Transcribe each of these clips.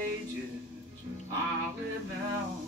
ages I live now.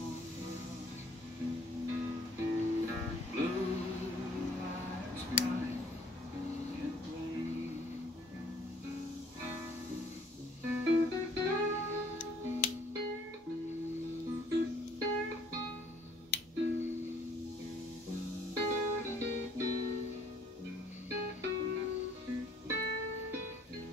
Blue lights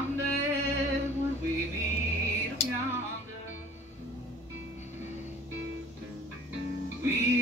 Someday when we meet yonder, we